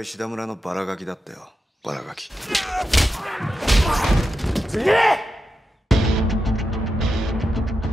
石田村のバラガキだったよ。バラガキ。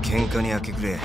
喧嘩に明け暮れ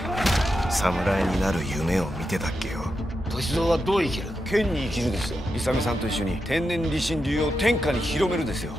侍になる夢を見てたっけよ。歳三はどう生きる？剣に生きるですよ。勇さんと一緒に天然理心流を天下に広めるですよ。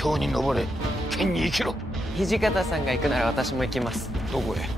今日に登れ剣に生きろ。土方さんが行くなら私も行きます。どこへ？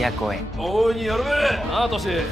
都へ。大いにやるべ。なあ年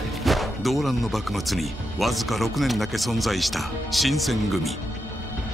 動乱の幕末にわずか6年だけ存在した新選組。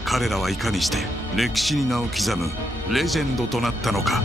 彼らはいかにして歴史に名を刻むレジェンドとなったのか。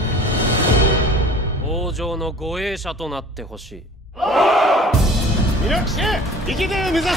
王城の護衛者となってほしい。皆来て池田を目指す。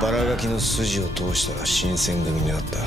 バラガキの筋を通したら新選組になった。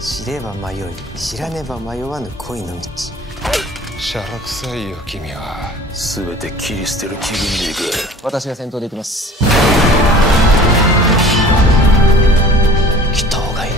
知れば迷い知らねば迷わぬ恋の道シャラ臭いよ君は全て切り捨てる気分でいく私が先頭で行きます来た方がいい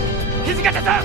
土方さん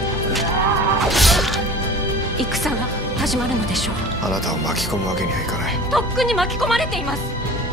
戦が始まるのでしょうあなたを巻き込むわけにはいかないとっくに巻き込まれています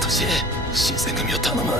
年新選組を頼む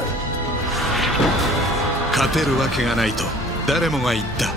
勝てるわけがないと誰もが言った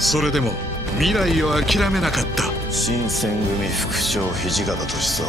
それでも未来を諦めなかった。新選組副長土方歳三。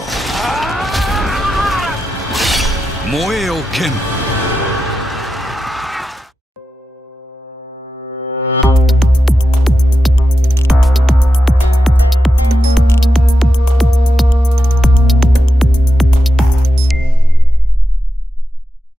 燃えよ剣。